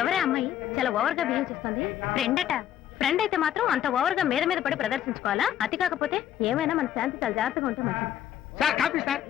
ఎవరే అమ్మాయి? చాలా ఓవర్గా బిహేవ్ చేస్తుంది. ఫ్రెండ్ అట ఫ్రెండ్ అయితే మాత్రం అంత ఓవర్గా మీద మీద పడి ప్రదర్శించుకోవాలా? అతి కాకపోతే ఏమైనా మన శాంతి చాలా జాగ్రత్తగా ఉంటే మంచిది. Sir coffee sir.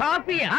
కాఫీయా?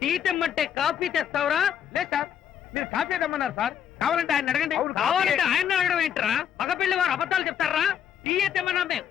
టీ తెమ్మంటే కాఫీ తెస్తావురా? లేదు సార్. మీరు కాఫీ తెమ్మన్నారు సార్. కావాలంటే ఆయన అడగండి. కావాలంటే ఆయన అడగడం ఏంట్రా? మగపిల్లి వారు అబద్ధాలు చెప్తారా? టీ తెమ్మన్నా మేము.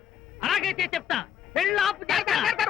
అలాగైతే చెప్తా. పెళ్ళి ఆపు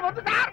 వద్దు సార్.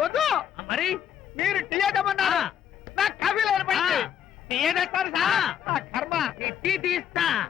వద్దు. మరి? మీరు టీ తెమ్మన్నారు? ఆ. నాకు కాఫీ లేదు ఆ. టీ తెస్తారు సార్. నా కర్మ. టీ తీస్తా.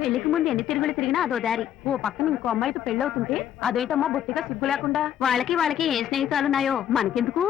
పెళ్ళికి ముందు ఎన్ని తిరుగులు తిరిగినా అదో దారి. ఓ పక్కన ఇంకో అమ్మాయితో పెళ్ళవుతుంటే అదేటమ్మా బొత్తిగా సిగ్గు లేకుండా. వాళ్ళకి వాళ్ళకి ఏ స్నేహితాలున్నాయో మనకెందుకు.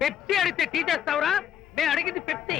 పెప్సీ అడిగితే టీ తెస్తావురా మేము అడిగింది పెప్సీ.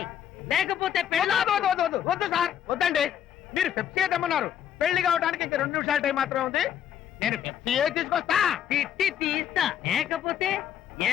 లేకపోతే వద్దు, సార్ వద్దండి. మీరు పెప్సీ తెమ్మన్నారు? పెళ్ళి కావడానికి ఇంకా రెండు నిమిషాల టైం మాత్రమే ఉంది. నేను పెప్సీ తీసుకొస్తా? తిట్టి తీస్తా. లేకపోతే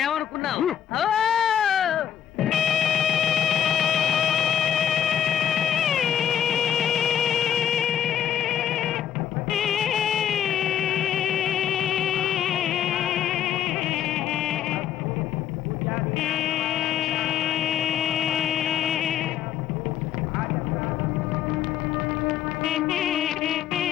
ఏమనుకున్నావు?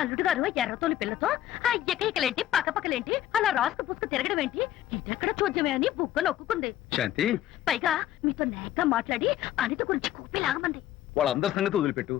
అల్లుడు గారు ఎర్రతోని పిల్లతో ఆ ఎకైకలేంటి పక్కపక్కలేంటి అలా రాసుకు పుసుకు తిరగడం ఏంటి? ఇదెక్కడ చూద్యమే అని బుగ్గ నొక్కుంది శాంతి. పైగా మీతో నేగ్గా మాట్లాడి అనిత గురించి కూపి లాగమంది వాళ్ళందరి సంగతి వదిలిపెట్టు.